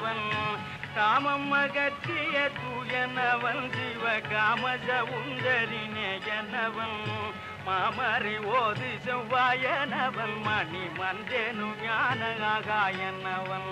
தூயனவன் காமம் அகற்றிய தூயனவன் சிவ காமஜ உந்தரி நேயனவன். மாமறி ஓது செவ்வாயனவன் மணி மந்தேனு ஞானகாயனவன்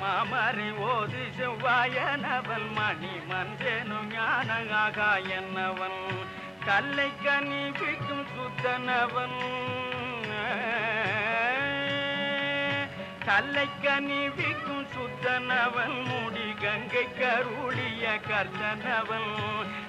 மாமறி ஓது செவ்வாயனவன் மணி மந்தேனு ஞானகாயனவன் கல்லை கனிபிக்கும் சுத்தனவன் கல்லை கனிவிக்கும் சுத்தனவன் முடி கங்கை கருளிய கர்த்தனவன்.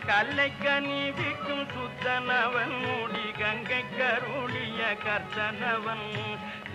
கல்லை கனிவிக்கும் சுத்தனவன் முடி கங்கை கருளிய கர்த்தனவன்.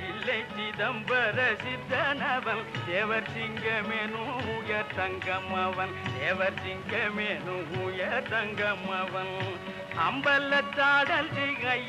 இல்லை சிதம்பர சித்தனவன் தேவர் சிங்கமேனு உயர் தங்கம் அவன் தேவர் சிங்கமேனு உயர் தங்கம் அவன் அம்பலத்தாடல் திகையனவன்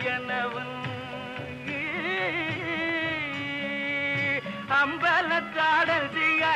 அம்பலத்தாடல் திகை